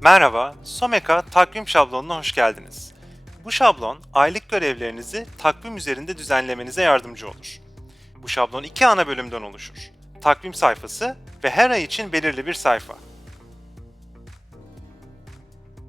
Merhaba, Someka takvim şablonuna hoş geldiniz. Bu şablon aylık görevlerinizi takvim üzerinde düzenlemenize yardımcı olur. Bu şablon iki ana bölümden oluşur. Takvim sayfası ve her ay için belirli bir sayfa.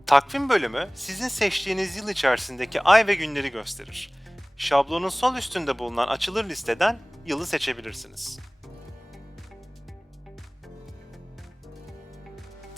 Takvim bölümü sizin seçtiğiniz yıl içerisindeki ay ve günleri gösterir. Şablonun sol üstünde bulunan açılır listeden yılı seçebilirsiniz.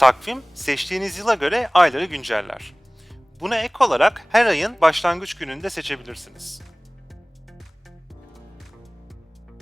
Takvim, seçtiğiniz yıla göre ayları günceller. Buna ek olarak her ayın başlangıç gününde seçebilirsiniz.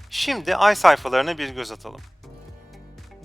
Şimdi ay sayfalarına bir göz atalım.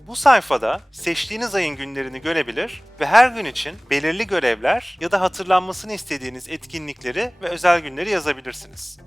Bu sayfada seçtiğiniz ayın günlerini görebilir ve her gün için belirli görevler ya da hatırlanmasını istediğiniz etkinlikleri ve özel günleri yazabilirsiniz.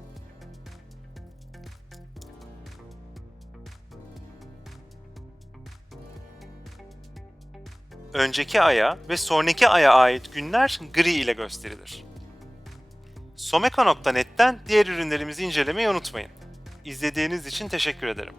Önceki aya ve sonraki aya ait günler gri ile gösterilir. Someka.net'ten diğer ürünlerimizi incelemeyi unutmayın. İzlediğiniz için teşekkür ederim.